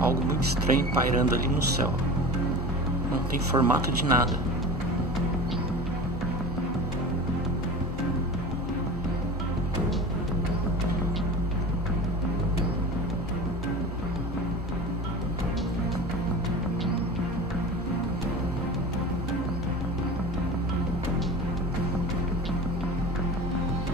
algo muito estranho pairando ali no céu. Não tem formato de nada.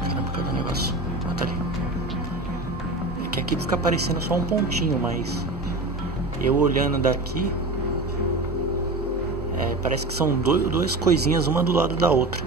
Caramba, cadê o negócio? Ah, tá ali. Que aqui fica aparecendo só um pontinho, mas eu olhando daqui é, parece que são dois, duas coisinhas uma do lado da outra.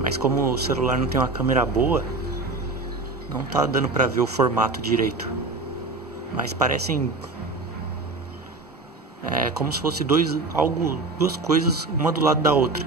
Mas como o celular não tem uma câmera boa, não tá dando pra ver o formato direito. Mas parecem é como se fosse dois algo duas coisas uma do lado da outra.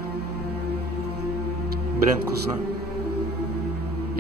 Brancos, né?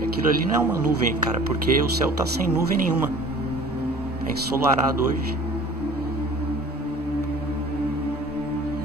E aquilo ali não é uma nuvem, cara, porque o céu tá sem nuvem nenhuma. É ensolarado hoje.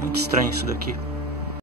Muito estranho isso daqui.